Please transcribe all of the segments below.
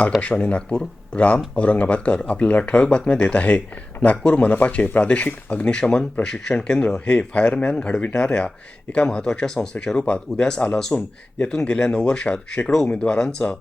आकाशवाणी नागपूर राम औरंगाबादकर आपल्याला ठळक बातम्या देत आहे. नागपूर मनपाचे प्रादेशिक अग्निशमन प्रशिक्षण केंद्र हे फायरमॅन घडविणाऱ्या एका महत्त्वाच्या संस्थेच्या रूपात उदयास आलं असून यातून गेल्या नऊ वर्षात शेकडो उमेदवारांचं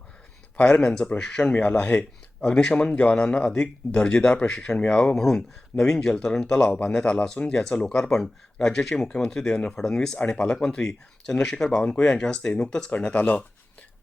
फायरमॅनचं प्रशिक्षण मिळालं आहे. अग्निशमन जवानांना अधिक दर्जेदार प्रशिक्षण मिळावं म्हणून नवीन जलतरण तलाव बांधण्यात आला असून याचं लोकार्पण राज्याचे मुख्यमंत्री देवेंद्र फडणवीस आणि पालकमंत्री चंद्रशेखर बावनकुळे यांच्या हस्ते नुकतंच करण्यात आलं.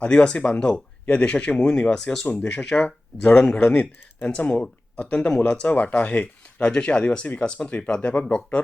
आदिवासी बांधव या देशाचे मूळ निवासी असून देशाच्या जडणघडणीत त्यांचा मो अत्यंत मोलाचा वाटा आहे. राज्याचे आदिवासी विकास मंत्री प्राध्यापक डॉक्टर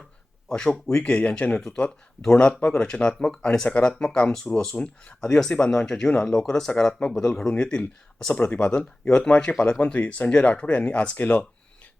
अशोक उईके यांच्या नेतृत्वात धोरणात्मक रचनात्मक आणि सकारात्मक काम सुरू असून आदिवासी बांधवांच्या जीवनात लवकरच सकारात्मक बदल घडून येतील असं प्रतिपादन यवतमाळचे पालकमंत्री संजय राठोड यांनी आज केलं.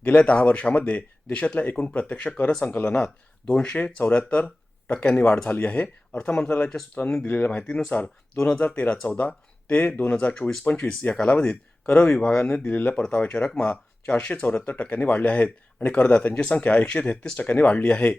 गेल्या दहा वर्षामध्ये देशातल्या एकूण प्रत्यक्ष कर संकलनात दोनशे चौऱ्याहत्तर टक्क्यांनी वाढ झाली आहे. अर्थ मंत्रालयाच्या सूत्रांनी दिलेल्या माहितीनुसार दोन हजार तेरा चौदा ते दोन हजार चोवीस पंचवीस या कालावधीत कर विभागाने दिलेल्या परताव्याच्या रकमा चारशे चौऱ्याहत्तर टक्क्यांनी वाढल्या आहेत आणि करदात्यांची संख्या एकशे तेहतीस टक्क्यांनी वाढली आहे.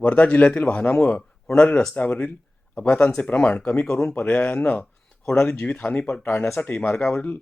वर्धा जिल्ह्यातील वाहनामुळं होणारे रस्त्यावरील अपघातांचे प्रमाण कमी करून पर्यायानं होणारी जीवितहानी प- टाळण्यासाठी मार्गावरील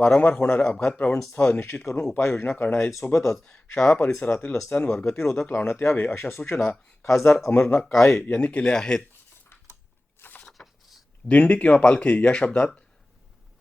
वारंवार होणारे अपघात प्रवण स्थळ निश्चित करून उपाययोजना करण्यासोबतच शाळा परिसरातील रस्त्यांवर गतिरोधक लावण्यात यावे अशा सूचना खासदार अमरनाथ काळे यांनी केल्या आहेत. दिंडी किंवा पालखी या शब्दात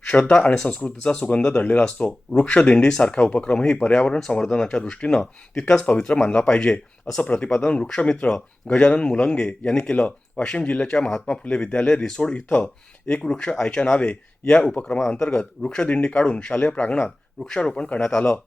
श्रद्धा आणि संस्कृतीचा सुगंध दडलेला असतो. वृक्षदिंडीसारखा सारखा उपक्रमही पर्यावरण संवर्धनाच्या दृष्टीनं तितकाच पवित्र मानला पाहिजे असं प्रतिपादन वृक्षमित्र गजानन मुलंगे यांनी केलं. वाशिम जिल्ह्याच्या महात्मा फुले विद्यालय रिसोड इथं एक वृक्ष आयच्या नावे या उपक्रमाअंतर्गत वृक्षदिंडी काढून शालेय प्रांगणात वृक्षारोपण करण्यात आलं.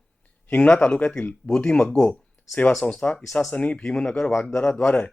हिंगणा तालुक्यातील बोधीमग्गो सेवा संस्था इसासनी भीमनगर वागदराद्वारे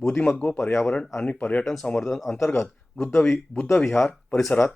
बोधीमग्गो पर्यावरण आणि पर्यटन संवर्धन अंतर्गत बुद्धवि बुद्धविहार परिसरात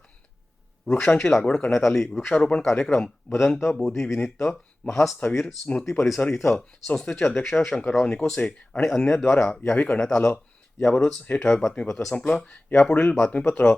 वृक्षांची लागवड करण्यात आली. वृक्षारोपण कार्यक्रम भदंत बोधीविनित्त महास्थवीर स्मृती परिसर इथं संस्थेचे अध्यक्ष शंकरराव निकोसे आणि अन्यद्वारा यावेळी करण्यात आलं. यावरच हे ठळक बातमीपत्र संपलं. यापुढील बातमीपत्र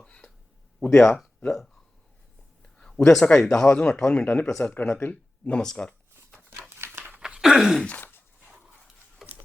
उद्या र- उद्या सकाळी दहा वाजून अठ्ठावन्न मिनिटांनी प्रसारित करण्यात येईल. नमस्कार.